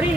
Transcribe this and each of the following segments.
எப்படி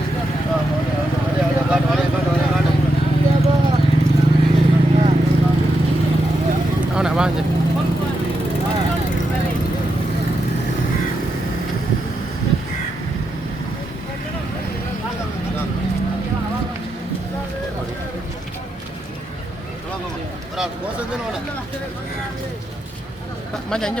മഞ്ഞ അഞ്ച്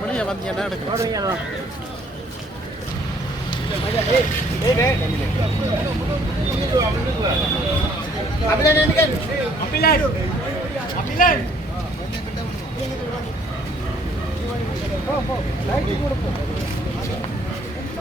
മണിയാ വന്ന് ഞാൻ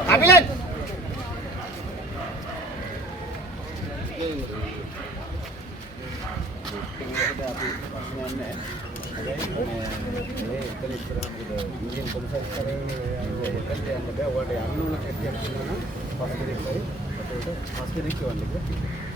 അഭിലാൻ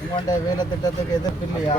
നിങ്ങളുടെ വേലത്തിട്ടത്തേക്ക് എതിർപ്പില്ലയാ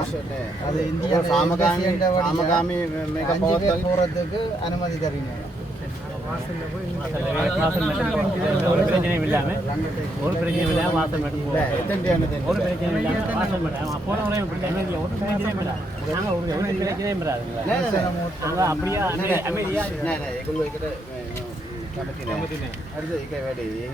അത് ഇന്ത്യ സാമകാമി സാമകാമി പൂർവത്തേക്ക് അനുമതി തരുന്നതാണ് ஒரு பிரச்சனையும் இல்லாமல் ஒரு பிரச்சனையும் இல்லாமல் வாசல் மட்டும் ஒரு பிரச்சனையும் இல்லாமல் வாசல்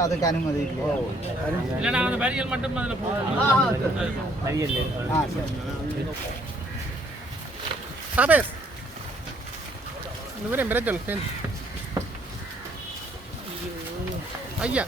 அதுக்கு அனுமதி இல்லை மட்டும் சரி சாபேஸ் இவரே மிரட்டல் சேர்ந்து ஐயா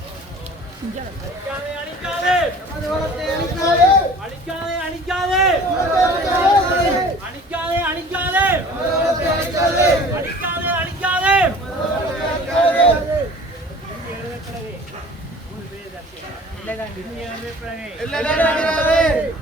அழிக்காதே அழிக்காதே அழிக்காதே அழிக்காதே அழிக்காதே அழிக்காதே இந்தியாவில் பிறகு இந்தியாவில் பிறகு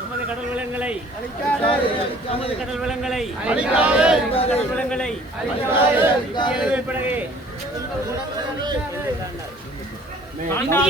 நமது கடல் வளங்களை நமது கடல் வளங்களை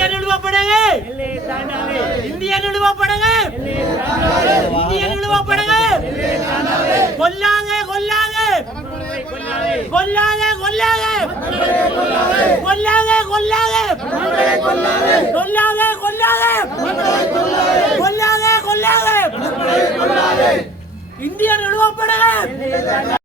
கடல் கொல்லாங்க கொல்லாங்க கொல்லாங்க கொல்லாதே கொல்லாதே கொல்லாதே கொல்லாதே கொல்லாதே கொல்லாதே கொல்லாதே இந்திய நிறுவப்படகு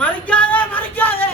மறிக்காதே மறிக்காதே.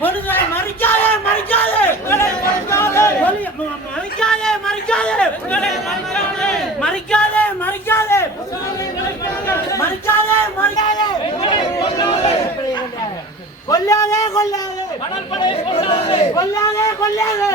பொருள்களை மறிக்காதே மறிக்காதே ஒலி- மறிக்காதே. மறிக்காதே மறிக்காதே மறிக்காதே மறிக்காதே மறிக்காதே கொல்லாதே கொல்லாதே கொல்லாதே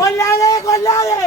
கொல்லாதே கொல்லாதே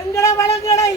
எங்கட வளங்களை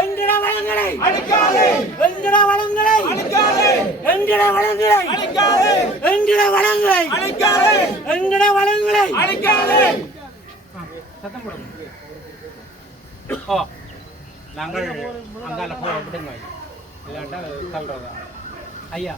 எங்கட வளங்களை எங்கட வளங்களை எங்கட வளங்களை எங்கட வளங்களை எங்கட வளங்களை ஓ நாங்கள் அங்கால போக விடுங்க இல்லாட்டா தள்ளுறதா ஐயா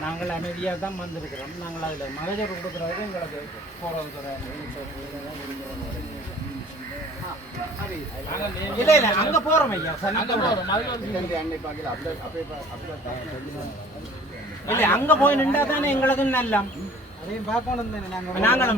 நாங்கள் அமைதியாக தான் வந்திருக்கிறோம். நாங்கள் அதில் மகஜர் கொடுக்குறது எங்களுக்கு போகிறது இல்லை. இல்லை அங்கே போகிறோம் சார் அங்கே அதையும் பார்க்கணும் தானே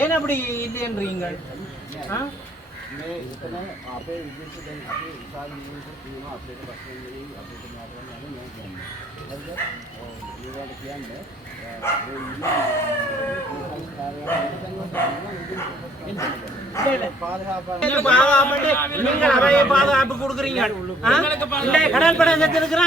ஏன் அப்படி இல்லைன்றீங்க मैं इतने आप विदेश से साल तीनों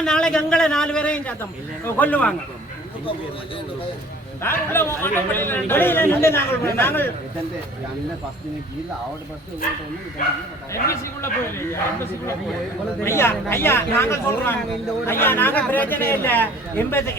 நாளைக்கு எங்களை நாலு பேரையும் கொல்லுவாங்க.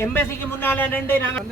எம்பசிக்கு முன்னால ரெண்டு நாங்கள்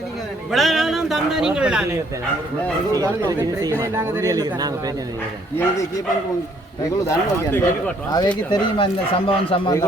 அவைக்கு தெரியுமா இந்த சம்பவம் சம்பவம்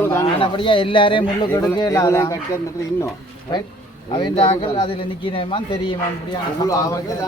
எல்லாரையும் முள்ளு கொடுக்க இன்னும் அவைந்தாக்கள் அதில் நிக்கினேமா தெரியுமா அப்படியான அவர்கள்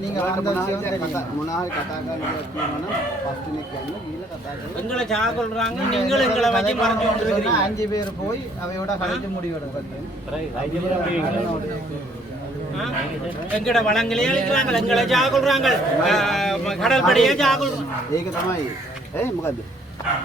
நீங்கள் வந்த விஷயம் தெரியுமா முன்னாள் எங்களை சாகொள்றாங்க நீங்களும் எங்களை வச்சு மறைஞ்சு கொண்டிருக்கீங்க அஞ்சு பேர் போய் அவையோட கழித்து முடிவெடுப்பது எங்கட வளங்களே அழிக்கிறாங்க எங்களை சாகொள்றாங்க. கடல் படையே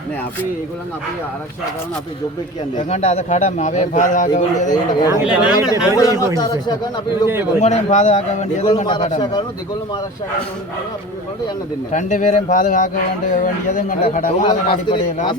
නෑ අපි ඒගොල්ලන් අපි ආරක්ෂා කරන අපි ජොබ් එක කියන්නේ. ගඟට අද කඩම අපේ ආරක්ෂා කරන අපි ජොබ් එක. උඹලෙන් පාදවාගෙන වണ്ടി ඒගොල්ලෝ ආරක්ෂා කරනවා දෙගොල්ලෝම ආරක්ෂා කරනවා අපි ඒගොල්ලෝ යන්න දෙන්නේ. രണ്ട് பேரும் පාදවාගෙන වണ്ടി ඒගොල්ලෝ කඩම ආරක්ෂා කරලා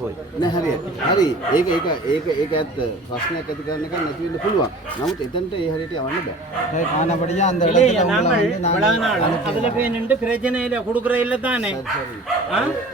පොයි. නෑ හරියට. හරි. ඒක ඒක ඒක ඒක ඇත්ත. ප්‍රශ්නයක් ඇති කරන එක නැති වෙන්න පුළුවන්. නමුත් එතනට ඒ හරියට යවන්න බෑ. ඒ காணபடியா அந்த இடத்துல உங்களை வந்து நான் அதுல போய் நின்று பிரச்சனை இல்ல குடுக்குற இல்ல தானே. சரி.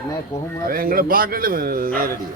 நே கோஹம் எங்களை பார்க்கல நேரடியும்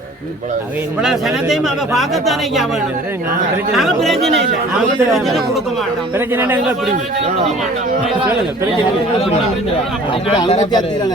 பிரச்சனை இல்லை. பிரச்சனை கொடுக்க மாட்டோம் பிரச்சனை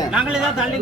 நாங்கள் ஏதாவது தள்ளி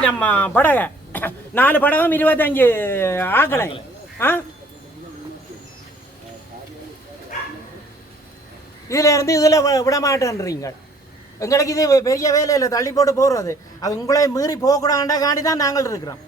நம்ம படகை. நாலு படகம் இருபத்தஞ்சு ஆக்களை. ஆ? இதுல இருந்து இதுல விடமாட்டேன்றீங்க. எங்களுக்கு இது பெரிய வேலை இல்லை தள்ளி போட்டு போகிறது அது உங்களை மீறி போகக்கூடாண்டா காண்டி தான் நாங்கள் இருக்கிறோம்.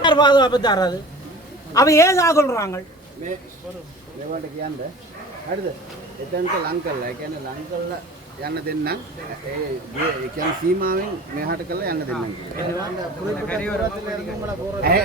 யார் பாதுகாப்பு தராது அவ ஏதா சொல்கிறாங்க அடுத்து. எத்தனை அங்கல்ல ஏன்னா அங்கல்ல යන්න දෙන්නම්. ඒ සීමාවෙන් මෙහාට කරලා යන්න දෙන්නම්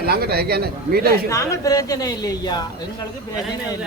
ළඟට ඒ කියන්නේ මීටර් நாங்க பிரச்சனை இல்லையா எங்களுக்கு பிரச்சனை இல்ல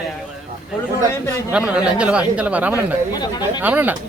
ரமணன் இங்கே வா இங்கே வா ரமணன் ரமணன்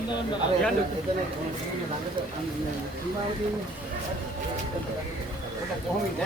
කොහොමද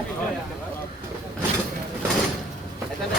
එතන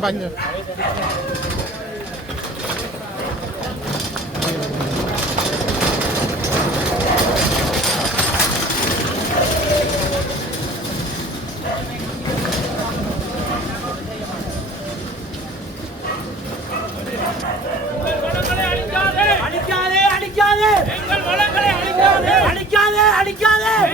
Bánh rồi.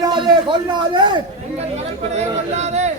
கொல்லாதே கொல்லாதே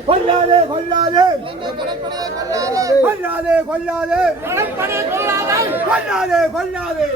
கொல்லாதே கொல்லாதே கொல்லாதே கொல்லாதே கொல்லாதே கொல்லாதே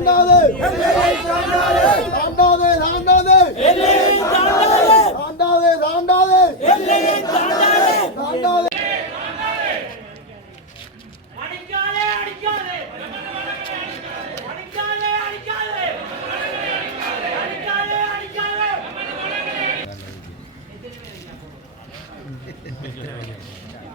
కాండాలి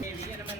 நேவிய நம்ம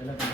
நாங்கள்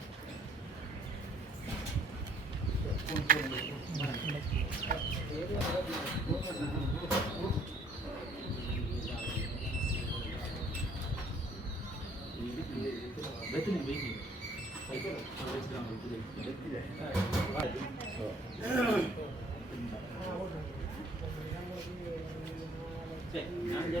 நேவிய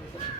கொண்டு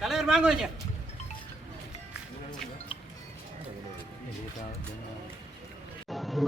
தலைவர் வாங்க வச்சு.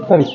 சரி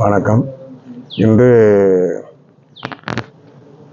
வணக்கம். இன்று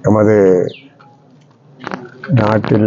எமது நாட்டில்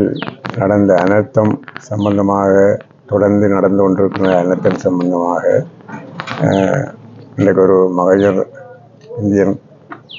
நடந்த அனர்த்தம் சம்பந்தமாக தொடர்ந்து நடந்து கொண்டிருக்கிற அனர்த்தம் சம்பந்தமாக இன்றைக்கு ஒரு மகஜர் இந்தியன்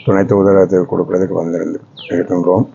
துணை தூதரகத்தை கொடுப்பதற்கு வந்திருந்து இருக்கின்றோம்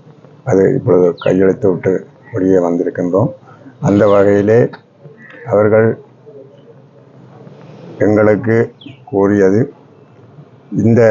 அது இப்பொழுது கையெழுத்து விட்டு வெளியே வந்திருக்கின்றோம். அந்த வகையிலே அவர்கள் எங்களுக்கு கூறியது இந்த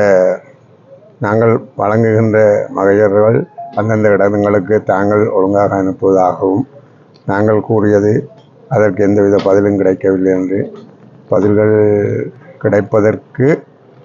நாங்கள் வழங்குகின்ற மகையர்கள் அந்தந்த இடங்களுக்கு தாங்கள் ஒழுங்காக அனுப்புவதாகவும் நாங்கள் கூறியது அதற்கு எந்தவித பதிலும் கிடைக்கவில்லை என்று. பதில்கள் கிடைப்பதற்கு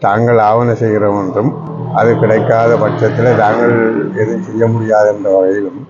தாங்கள் ஆவண செய்கிறோம் என்றும் அது கிடைக்காத பட்சத்தில் தாங்கள் எதுவும் செய்ய முடியாது என்ற வகையிலும்.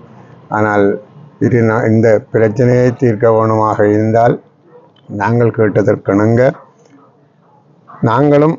ஆனால் இது நான் இந்த பிரச்சனையை தீர்க்க வேணுமாக இருந்தால் நாங்கள் கேட்டதற்கிணங்க நாங்களும்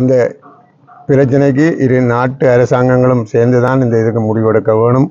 இந்த பிரச்சனைக்கு இரு நாட்டு அரசாங்கங்களும் சேர்ந்து தான் இந்த இதுக்கு முடிவெடுக்க வேணும்.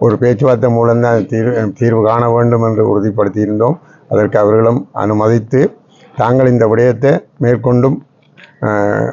ஒரு பேச்சுவார்த்தை மூலம்தான் தீர்வு தீர்வு காண வேண்டும் என்று உறுதிப்படுத்தியிருந்தோம். அதற்கு அவர்களும் அனுமதித்து தாங்கள் இந்த விடயத்தை மேற்கொண்டும்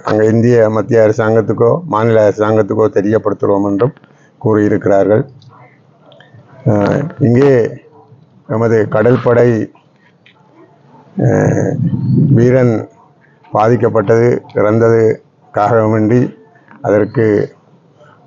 அங்கே இந்திய மத்திய அரசாங்கத்துக்கோ மாநில அரசாங்கத்துக்கோ தெரியப்படுத்துகிறோம் என்றும் கூறியிருக்கிறார்கள். இங்கே நமது கடற்படை வீரன் பாதிக்கப்பட்டது இறந்ததுக்காகவேண்டி அதற்கு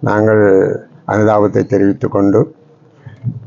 நாங்கள் அனுதாபத்தை தெரிவித்து கொண்டு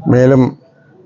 மேலும்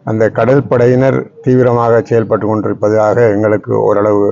அந்த கடல் படையினர் தீவிரமாக செயல்பட்டு கொண்டிருப்பதாக எங்களுக்கு ஓரளவு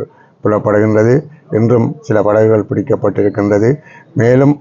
புலப்படுகின்றது. இன்றும் சில படகுகள் பிடிக்கப்பட்டிருக்கின்றது. மேலும்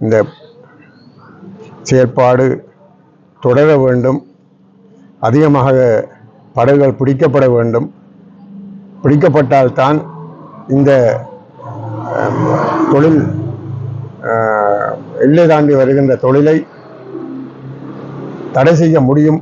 இந்த செயற்பாடு தொடர வேண்டும். அதிகமாக படகுகள் பிடிக்கப்பட வேண்டும். பிடிக்கப்பட்டால்தான் இந்த தொழில் எல்லை தாண்டி வருகின்ற தொழிலை தடை செய்ய முடியும்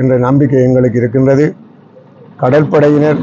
என்ற நம்பிக்கை எங்களுக்கு இருக்கின்றது. கடற்படையினர்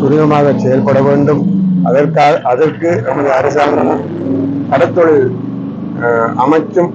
துரிதமாக செயல்பட வேண்டும். அதற்காக அதற்கு நமது அரசாங்கம் கடற்தொழில் அமைச்சும்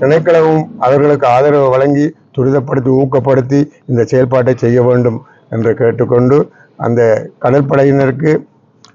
திணைக்களமும் அவர்களுக்கு ஆதரவு வழங்கி துரிதப்படுத்தி ஊக்கப்படுத்தி இந்த செயல்பாட்டை செய்ய வேண்டும் என்று கேட்டுக்கொண்டு அந்த கடற்படையினருக்கு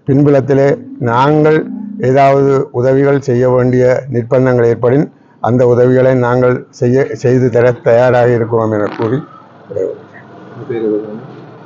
பின்புலத்திலே நாங்கள் ஏதாவது உதவிகள் செய்ய வேண்டிய நிர்பந்தங்கள் ஏற்படின் அந்த உதவிகளை நாங்கள் செய்ய செய்து தர தயாராக இருக்கிறோம் என கூறி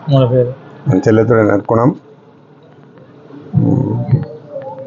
மூணு செல்லத்துறை நற்குணம். உம்,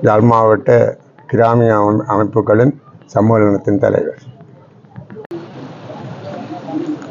யாழ் மாவட்ட கிராமிய அமை- அமைப்புகளின் சம்மேளனத்தின் தலைவர்.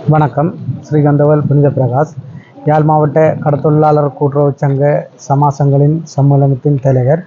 வணக்கம். ஸ்ரீகந்தவல் புனித பிரகாஷ். யாழ் மாவட்ட கடத்தொழிலாளர் கூட்டுறவு சங்க சமாசங்களின் சம்மேளனத்தின் தலைவர்.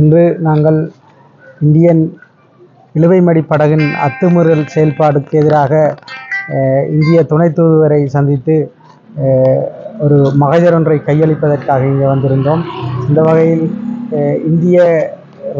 இன்று நாங்கள் இந்தியன் இழுவைமடி படகின் அத்துமீறல் செயல்பாடுக்கு எதிராக இந்திய துணை தூதுவரை சந்தித்து ஒரு மகஜர் ஒன்றை கையளிப்பதற்காக இங்கே வந்திருந்தோம். இந்த வகையில் இந்திய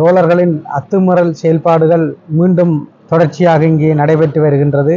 ரோலர்களின் அத்துமீறல் செயல்பாடுகள் மீண்டும் தொடர்ச்சியாக இங்கே நடைபெற்று வருகின்றது.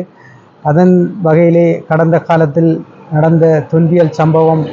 அதன் வகையிலே கடந்த காலத்தில் நடந்த துன்பியல் சம்பவம்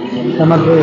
நமக்கு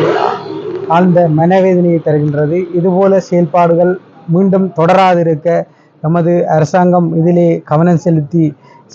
ஆழ்ந்த மனவேதனையை தருகின்றது. இதுபோல செயல்பாடுகள் மீண்டும் தொடராதிருக்க நமது அரசாங்கம் இதிலே கவனம் செலுத்தி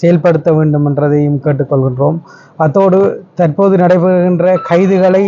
செயல்படுத்த வேண்டும் என்றதையும் கேட்டுக்கொள்கின்றோம். அத்தோடு தற்போது நடைபெறுகின்ற கைதுகளை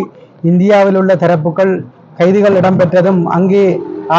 இந்தியாவில் உள்ள தரப்புகள் கைதுகள் இடம்பெற்றதும் அங்கே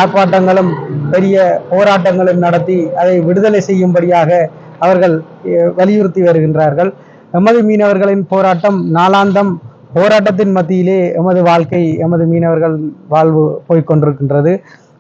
ஆர்ப்பாட்டங்களும் பெரிய போராட்டங்களும் நடத்தி அதை விடுதலை செய்யும்படியாக அவர்கள் வலியுறுத்தி வருகின்றார்கள். எமது மீனவர்களின் போராட்டம் நாளாந்தம் போராட்டத்தின் மத்தியிலே எமது வாழ்க்கை எமது மீனவர்கள் வாழ்வு போய்க்கொண்டிருக்கின்றது.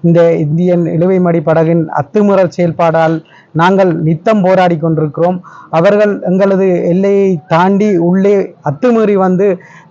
இந்த இந்தியன் இழுவைமடி படகின் அத்துமுறல் செயல்பாடால் நாங்கள் நித்தம் போராடி கொண்டிருக்கிறோம். அவர்கள் எங்களது எல்லையை தாண்டி உள்ளே அத்துமீறி வந்து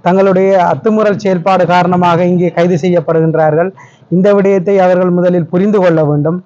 தங்களுடைய அத்துமுறல் செயல்பாடு காரணமாக இங்கே கைது செய்யப்படுகின்றார்கள். இந்த விடயத்தை அவர்கள் முதலில் புரிந்து கொள்ள வேண்டும்.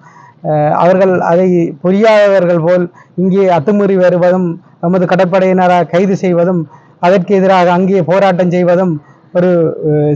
அவர்கள் அதை புரியாதவர்கள் போல் இங்கே அத்துமீறி வருவதும் நமது கடற்படையினராக கைது செய்வதும் அதற்கு எதிராக அங்கே போராட்டம் செய்வதும் ஒரு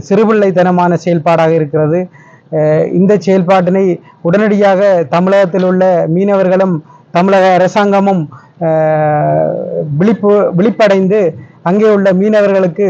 சிறுபிள்ளைத்தனமான செயல்பாடாக இருக்கிறது. இந்த செயல்பாட்டினை உடனடியாக தமிழகத்தில் உள்ள மீனவர்களும் தமிழக அரசாங்கமும் விழிப்பு விழிப்படைந்து அங்கே உள்ள மீனவர்களுக்கு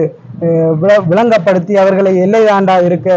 விள- விளங்கப்படுத்தி அவர்களை எல்லை தாண்டா இருக்க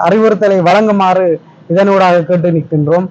அறிவுறுத்தலை வழங்குமாறு இதனூடாக கேட்டு நிற்கின்றோம்.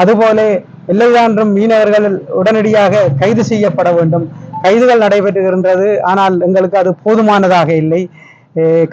அதுபோலே அதுபோல எல்லை மீனவர்கள் உடனடியாக கைது செய்யப்பட வேண்டும். கைதுகள் நடைபெற்றுகின்றது ஆனால் எங்களுக்கு அது போதுமானதாக இல்லை.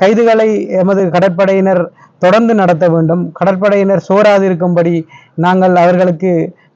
கைதுகளை எமது கடற்படையினர் தொடர்ந்து நடத்த வேண்டும். கடற்படையினர் சோராதிருக்கும்படி நாங்கள் அவர்களுக்கு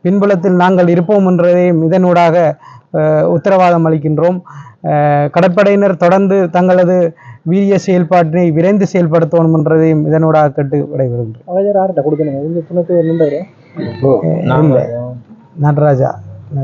பின்புலத்தில் நாங்கள் இருப்போம் என்றதையும் இதனூடாக உத்தரவாதம் அளிக்கின்றோம். கடற்படையினர் தொடர்ந்து தங்களது வீரிய செயல்பாட்டினை விரைந்து செயல்படுத்தணும் என்றதையும் இதனூடாக கேட்டு நின்றவர். நடராஜா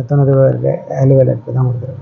தொண்ணூறு அலுவலருக்கு தான் கொடுக்குறேன்